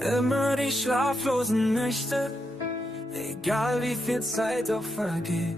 Immer die schlaflosen Nächte, egal wie viel Zeit auch vergeht.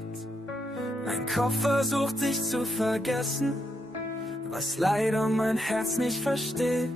Mein Kopf versucht sich zu vergessen, was leider mein Herz nicht versteht.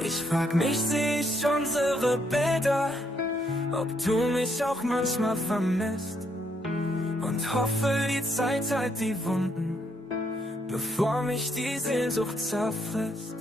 Ich frag mich, seh ich unsere Bilder, ob du mich auch manchmal vermisst. Und hoffe, die Zeit heilt die Wunden, bevor mich die Sehnsucht zerfrisst.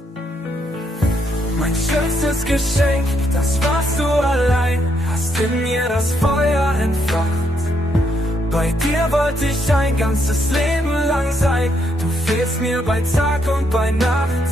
Mein schönstes Geschenk, das warst du allein, hast in mir das Feuer entfacht. Bei dir wollte ich ein ganzes Leben lang sein, du fehlst mir bei Tag und bei Nacht.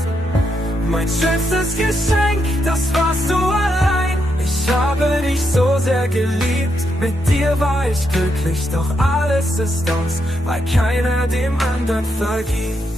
Mein schönstes Geschenk, das warst du allein. Ich habe dich so sehr geliebt, mit dir war ich glücklich, doch alles ist aus, weil keiner dem anderen vergibt.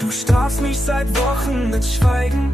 Du strafst mich seit Wochen mit Schweigen,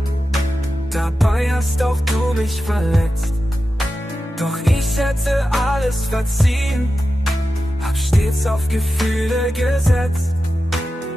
Dabei hast auch du mich verletzt. Doch ich hätte alles verziehen, hab stets auf Gefühle gesetzt.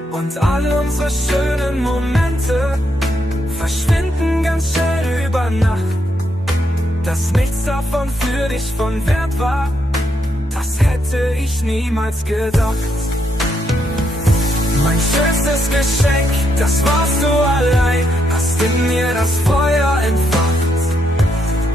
Und all unsere schönen Momente verschwinden ganz schnell über Nacht. Dass nichts davon für dich von Wert war, das hätte ich niemals gedacht. Mein schönstes Geschenk, das warst du allein, hast in mir das entfacht.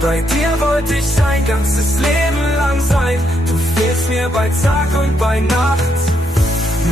Bei dir wollte ich ein ganzes Leben lang sein, du fehlst mir bei Tag und bei Nacht.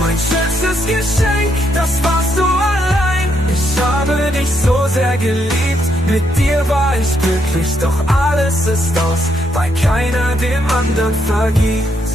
Mein schönstes Geschenk, das warst du allein. Ich habe dich so sehr geliebt, mit dir war ich glücklich, doch alles ist aus, weil keiner dem anderen vergibt.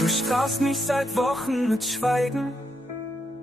Du strafst mich seit Wochen mit Schweigen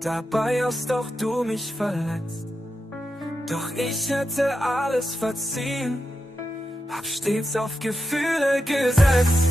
Dabei hast auch du mich verletzt. Doch ich hätte alles verziehen, hab stets auf Gefühle gesetzt.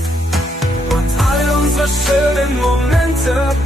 Und all unsere schönen Momente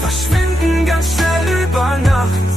verschwinden ganz schnell über Nacht.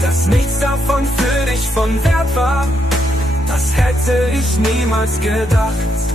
Dass nichts davon für dich von Wert war, das hätte ich niemals gedacht.